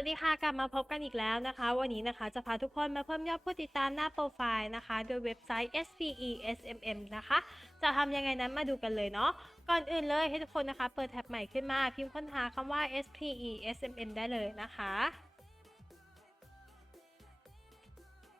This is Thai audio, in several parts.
วัสดีค่ะกลับมาพบกันอีกแล้วนะคะ วันนี้นะคะจะพาทุกคนมาเพิ่มยอดผู้ติดตามหน้าโปรไฟล์นะคะ โดยเว็บไซต์ SPE SMM นะคะ จะทำยังไงนั้นมาดูกันเลยเนาะก่อนอื่นเลยให้ทุกคนนะคะ เปิดแท็บใหม่ขึ้นมาพิมพ์ค้นหาคำว่า SPE SMM ได้เลยนะคะ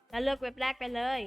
แล้วเลือกเว็บแรกไปเลย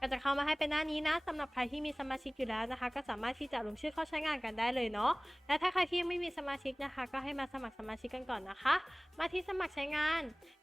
ก็จะเข้ามาให้เป็นหน้านี้นะสำหรับใครที่มีสมาชิกอยู่แล้วนะคะ ก็สามารถที่จะลงชื่อเข้าใช้งานกันได้เลยเนาะและถ้าใครที่ไม่มีสมาชิกนะคะ ก็ให้มาสมัครสมาชิกกันก่อนนะคะ มาที่สมัครใช้งาน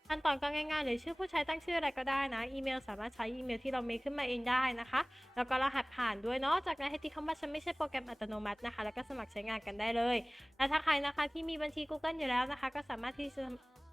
ขั้นตอนก็ง่ายๆเลยชื่อผู้ใช้ตั้งชื่ออะไรก็ได้นะอีเมลสามารถใช้อีเมลที่เราเมคขึ้นมาเองได้นะคะ แล้วก็รหัสผ่านด้วยเนาะจากนั้นให้ติ๊กคำว่าฉันไม่ใช่โปรแกรมอัตโนมัตินะคะ แล้วก็สมัครใช้งานกันได้เลยและถ้าใครนะคะที่มีบัญชี Google อยู่แล้วนะคะ ก็สามารถที่จะ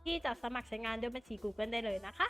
ที่จะสมัครใช้งานด้วยบัญชี Google ได้เลยนะคะ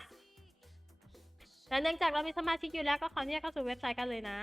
และเนื่องจากเรามีสมาชิกอยู่แล้วก็ขออนุญาตเข้าสู่เว็บไซต์กันเลยนะ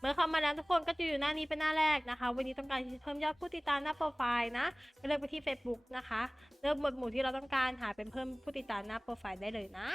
เมื่อเข้ามาแล้วทุกคนก็จะอยู่หน้านี้เป็นหน้าแรกนะคะ วันนี้ต้องการเพิ่มยอดผู้ติดตามหน้าโปรไฟล์นะก็เลือกไปที่ Facebook นะคะ เลือกหมวดหมู่ที่เราต้องการหาเป็นเพิ่มผู้ติดตามหน้าโปรไฟล์ได้เลยนะ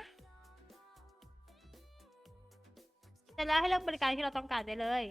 เสร็จแล้วให้เลือกบริการที่เราต้องการได้เลย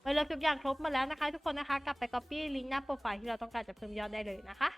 เมื่อเลือกทุกอย่างครบหมดแล้วนะคะ ทุกคนนะคะกลับไป copy ลิงก์หน้าโปรไฟล์ที่เราต้องการจะเพิ่มยอดได้เลยนะคะ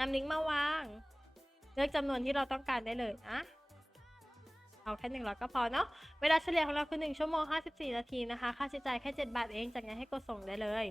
นำลิงก์มาวาง เลือกจำนวนที่เราต้องการได้เลยนะเอาแค่หนึ่งร้อยก็พอเนาะ เวลาเฉลี่ยของเราคือ 1 ชั่วโมง 54 นาทีนะคะ ค่าใช้จ่ายแค่ 7 บาทเอง จากนั้นให้กดส่งได้เลย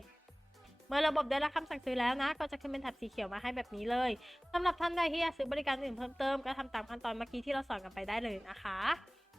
เมื่อระบบได้รับคำสั่งซื้อแล้วนะ ก็จะขึ้นเป็นแถบสีเขียวมาให้แบบนี้เลยสำหรับท่านใดที่อยากซื้อบริการอื่นเพิ่มเติมก็ทำตามขั้นตอนเมื่อกี้ที่เราสอนกันไปได้เลยนะคะ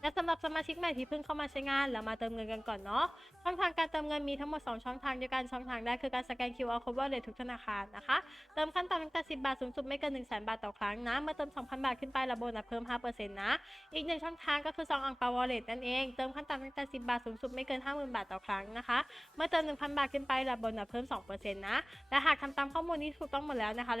และสำหรับสมาชิกใหม่ที่เพิ่งเข้ามาใช้งานเรามาเติมเงินกันก่อนเนาะช่องทางการเติมเงินมีทั้งหมด 2 ช่องทางด้วยกันช่องทางแรกคือการสแกน QR code w a l l e ทุกธนาคารนะคะเติมขั้นต่ำตั้งแต่10 บาทสูงสุดไม่เกิน 1 0 0 0 0 0บาทต่อครั้งนะเมื่อเติม 2,000 บาทขึ้นไประบบนะเพิ่ม 5%นะอีกหนึ่งช่องทางก็คือซองอังเปาวอลเล็ตนั่นเองเติมขั้นต่ำตั้งแต่ 10 บาทสูงสุดไม่เกิน 50,000 บาทต่อครั้งนะคะ เมื่อเติม 1,000 บาทขึ้นไประบบนะเพิ่ม 2%นะและหากทำตามข้อมูลนี้ถูกต้องหมดแล้วนะคะ แ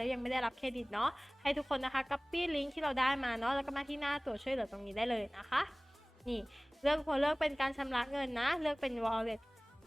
ล้วยังไม่ได้รับเครดิตเนาะให้ทุกคนนะคะก๊อปปี้ลิงก์ที่เราได้มาเนาะแล้วก็มาที่หน้าตัวช่วยเหลือตรงนี้ได้เลยนะคะ นี่เลือกพอเลือกเป็นการชำระเงินนะ เลือกเป็น wallet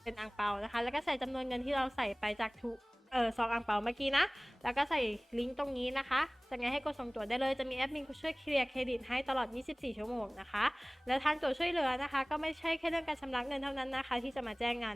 เป็นอังเปานะคะ แล้วก็ใส่จำนวนเงินที่เราใส่ไปจากทุเออซองอังเปาเมื่อกี้นะ แล้วก็ใส่ลิงก์ตรงนี้นะคะจากนั้นให้กดส่งตัวได้เลย จะมีแอดมินช่วยเคลียร์เครดิตให้ตลอด 24 ชั่วโมงนะคะ และทางตัวช่วยเหลือนะคะ ก็ไม่ใช่แค่เรื่องการชำระเงินเท่านั้นนะคะ ที่จะมาแจ้งงาน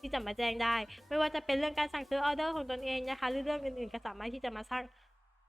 ที่จะมาแจ้งได้ ไม่ว่าจะเป็นเรื่องการสั่งซื้อออเดอร์ของตนเองนะคะ หรือเรื่องอื่นๆก็สามารถที่จะมาสร้าง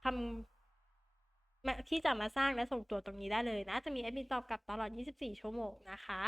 ทำมา ที่จะมาสร้างและส่งตัวตรงนี้ได้เลยนะ จะมีแอดมินตอบกลับตลอด 24 ชั่วโมงนะคะ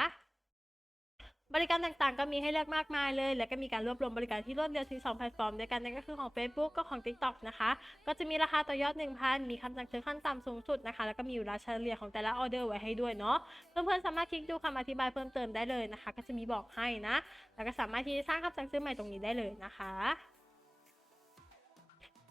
บริการต่างๆ ก็มีให้เลือกมากมายเลย และก็มีการรวบรวมบริการที่รวดเร็วที่2แพลตฟอร์มด้วยกันนั่นก็คือของ Facebook ก็ของ TikTok นะคะ ก็จะมีราคาต่อยอด 1,000 มีคำสั่งซื้อขั้นต่ำสูงสุดนะคะ แล้วก็มีอยู่ราคาเฉลี่ยของแต่ละออเดอร์ไว้ให้ด้วยเนาะ เพื่อนๆสามารถคลิกดูคำอธิบายเพิ่มเติมได้เลยนะคะ ก็จะมีบอกให้นะ แล้วก็สามารถที่จะสร้างคำสั่งซื้อใหม่ตรงนี้ได้เลยนะคะ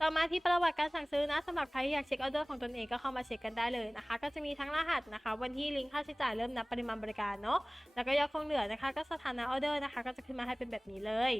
ต่อมาที่ประวัติการสั่งซื้อนะสำหรับใครที่อยากเช็คออเดอร์ของตนเองก็เข้ามาเช็คกันได้เลยนะคะ ก็จะมีทั้งรหัสนะคะ วันที่ลิงก์ค่าใช้จ่ายเริ่มนับปริมาณบริการเนาะแล้วก็ยอดคงเหลือนะคะ ก็สถานะออเดอร์นะคะ ก็จะขึ้นมาให้เป็นแบบนี้เลย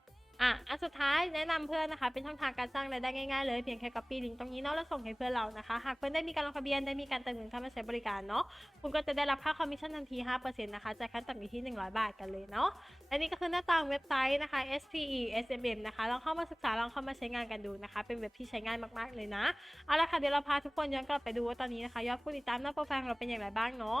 อะอันสุดท้ายแนะนำเพื่อนนะคะ เป็นช่องทางการสร้างรายได้ง่ายๆเลยเพียงแค่ copy ลิงก์ตรงนี้เนาะแล้วส่งให้เพื่อนเรานะคะ หากเพื่อนได้มีการลงทะเบียนได้มีการเติมเงินเข้ามาใช้บริการเนาะคุณก็จะได้รับค่าคอมมิชชั่นทันที 5%นะคะจากขั้นต่ำอยู่ที่ 100 บาทกันเลยเนาะและนี่ก็คือหน้าต่างเว็บไซต์นะคะ SPE SMM นะคะลองเข้ามาศึกษาลองเข้ามาใช้งานกันดูนะคะ เป็นเว็บที่ใช้ง่ายมากๆเลยนะเอาละค่ะเดี๋ยวเราพาทุกคนย้อนกลับไปดูว่าตอนนี้นะคะยอดผู้ติดตามหน้าโปรไฟล์ของเราเป็นอย่างไรบ้างเนาะ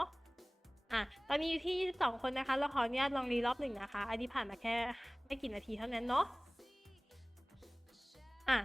อะตอนนี้อยู่ที่ 22 คนนะคะ เราขออนุญาตลองรีรอบหนึ่งนะคะ อันนี้ผ่านมาแค่ไม่กี่นาทีเท่านั้นเนาะ อะ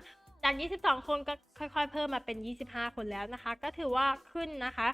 จาก 22 คนก็ค่อย ๆ เพิ่มมาเป็น 25 คนแล้วนะคะ ก็ถือว่าขึ้นนะคะ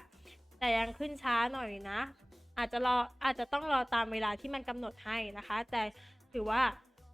แต่ยังขึ้นช้าหน่อยนะ อาจจะรออาจจะต้องรอตามเวลาที่มันกำหนดให้นะคะ แต่ถือว่า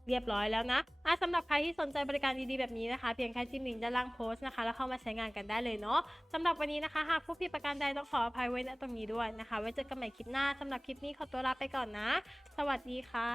เรียบร้อยแล้วนะอะสำหรับใครที่สนใจบริการดีๆแบบนี้นะคะ เพียงแค่จิ้มลิงก์ด้านล่างโพสต์นะคะ แล้วเข้ามาใช้งานกันได้เลยเนาะสำหรับวันนี้นะคะ หากผู้ผิดประการใดต้องขออภัยไว้ณตรงนี้ด้วยนะคะ ไว้เจอกันใหม่คลิปหน้าสำหรับคลิปนี้ขอตัวลาไปก่อนนะ สวัสดีค่ะ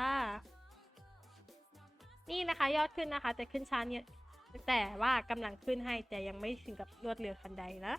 นี่นะคะยอดขึ้นนะคะ แต่ขึ้นช้าเนี่ยแต่ว่ากำลังขึ้นให้แต่ยังไม่ถึงกับรวดเร็วทันใดนะ